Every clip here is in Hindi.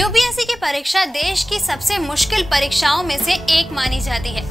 यूपीएससी की परीक्षा देश की सबसे मुश्किल परीक्षाओं में से एक मानी जाती है।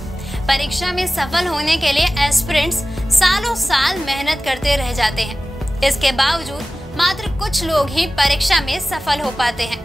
परीक्षा में सफल होने के लिए एस्पिरेंट्स सालों साल मेहनत करते रह जाते हैं। इसके बावजूद मात्र कुछ लोग ही परीक्षा में सफल हो पाते हैं।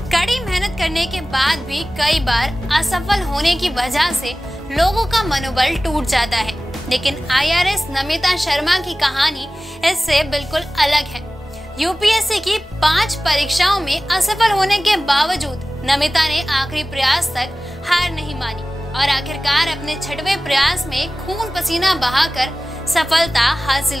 कड़ी मेहनत करने के बाद भी कई बार असफल होने की वजह से लोगों का मनोबल टूट जाता है। लेकिन आईआरएस नमिता शर्मा की कहानी इससे बिल्कुल अलग है। यूपीएससी की पाँच परीक्षाओं में असफल होने के बावजूद नमिता ने आखिरी प्रयास तक हार नहीं मानी और आखिरकार अपने छठवे प्रयास में खून पसीना बहाकर सफलता हासिल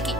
की।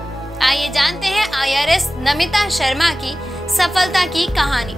आइए जानते हैं आईआरएस नमिता शर्मा की सफलता की कहानी।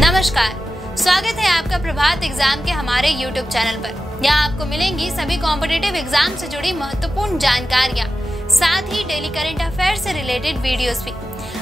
नमस्कार, स्वागत है आपका प्रभात एग्ज़ाम के हमारे यूट्यूब चैनल पर। यहाँ आपको मिलेंगी सभी कॉम्पिटेटिव एग्ज़ाम से जुड़ी महत्वपूर्ण जानकारियाँ, साथ ही डेली करंट अफेयर से रिलेटेड वीडियोस भी।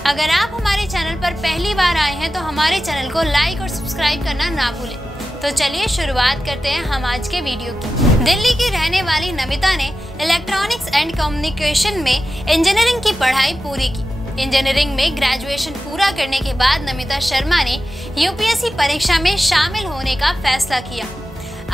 अगर आप हमारे चैनल पर पहली बार आए हैं तो हमारे चैनल को लाइक और सब्सक्राइब करना ना भूलें। तो चलिए शुरुआत करते हैं हम आज के वीडियो की। दिल्ली की रहने वाली नमिता ने इलेक्ट्रॉनिक्स एंड कम्युनिकेशन में इंजीनियरिंग की पढ़ाई पूरी की। इंजीनियरिंग में ग्रेजुएशन पूरा करने के बाद नमिता शर्मा ने यूपीएससी परीक्षा में शामिल होने का फैसला किया।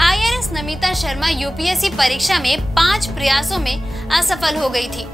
आईआरएस नमिता शर्मा यूपीएससी परीक्षा में पाँच प्रयासों में असफल हो गई थी।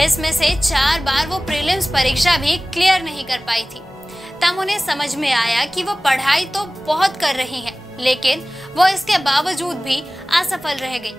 इसमें से चार बार वो प्रीलिम्स परीक्षा भी क्लियर नहीं कर पाई थी। तब उन्हें समझ में आया कि वो पढ़ाई तो बहुत कर रही हैं, लेकिन वो इसके बावजूद भी असफल रह गई।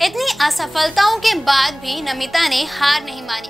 इतनी असफलताओं के बाद भी नमिता ने हार नहीं मानी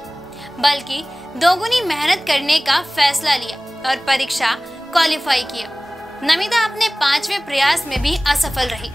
बल्कि दोगुनी मेहनत करने का फैसला लिया और परीक्षा क्वालिफाई किया। नमिता अपने पाँचवें प्रयास में भी असफल रही।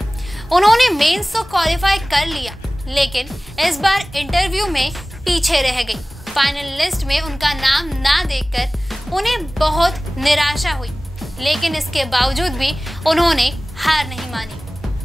उन्होंने मेंस तो क्वालिफाई कर लिया लेकिन इस बार इंटरव्यू में पीछे रह गई। फाइनल लिस्ट में उनका नाम ना देखकर उन्हें बहुत निराशा हुई। लेकिन इसके बावजूद भी उन्होंने हार नहीं मानी।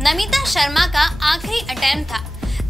नमिता शर्मा का आखिरी अटेम्प्ट था।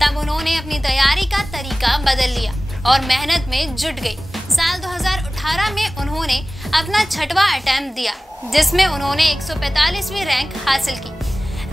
तब उन्होंने अपनी तैयारी का तरीका बदल लिया और मेहनत में जुट गई। साल 2018 में उन्होंने अपना छठवा अटेम्प्ट दिया, जिसमें उन्होंने 145वीं रैंक हासिल की।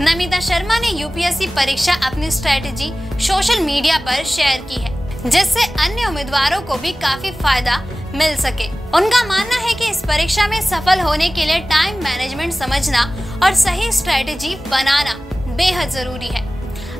नमिता शर्मा ने यूपीएससी परीक्षा अपनी स्ट्रेटजी सोशल मीडिया पर शेयर की है। जिससे अन्य उम्मीदवारों को भी काफ़ी फ़ायदा मिल सके। उनका मानना है कि इस परीक्षा में सफल होने के लिए टाइम मैनेजमेंट समझना और सही स्ट्रेटेजी बनाना बेहद ज़रूरी है।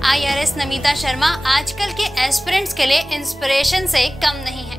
आईआरएस नमिता शर्मा आजकल के एस्पिरेंट्स के लिए इंस्पिरेशन से कम नहीं है।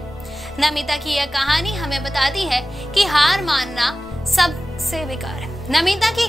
नमिता की यह कहानी हमें बताती है कि हार मानना सबसे बेकार है। नमिता की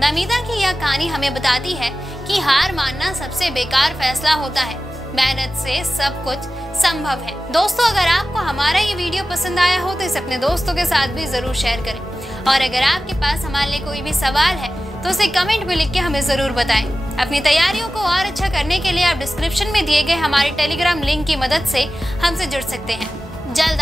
नमिता की यह कहानी हमें बताती है कि हार मानना सबसे बेकार फैसला होता है। मेहनत से सब कुछ संभव है। दोस्तों, अगर आपको हमारा ये वीडियो पसंद आया हो तो इसे अपने दोस्तों के साथ भी ज़रूर शेयर करें। और अगर आपके पास हमारे लिए कोई भी सवाल है तो उसे कमेंट में लिख के हमें ज़रूर बताएँ। अपनी तैयारियों को और अच्छा करने के लिए आप डिस्क्रिप्शन में दिए गए हमारे टेलीग्राम लिंक की मदद से हमसे जुड़ सकते हैं। जल्द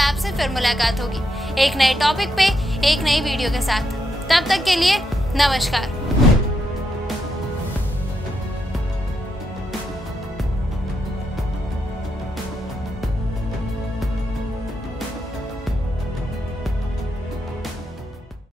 आपसे फिर मुलाकात होगी एक नए टॉपिक पे, एक नई वीडियो के साथ। तब तक के लिए नमस्कार।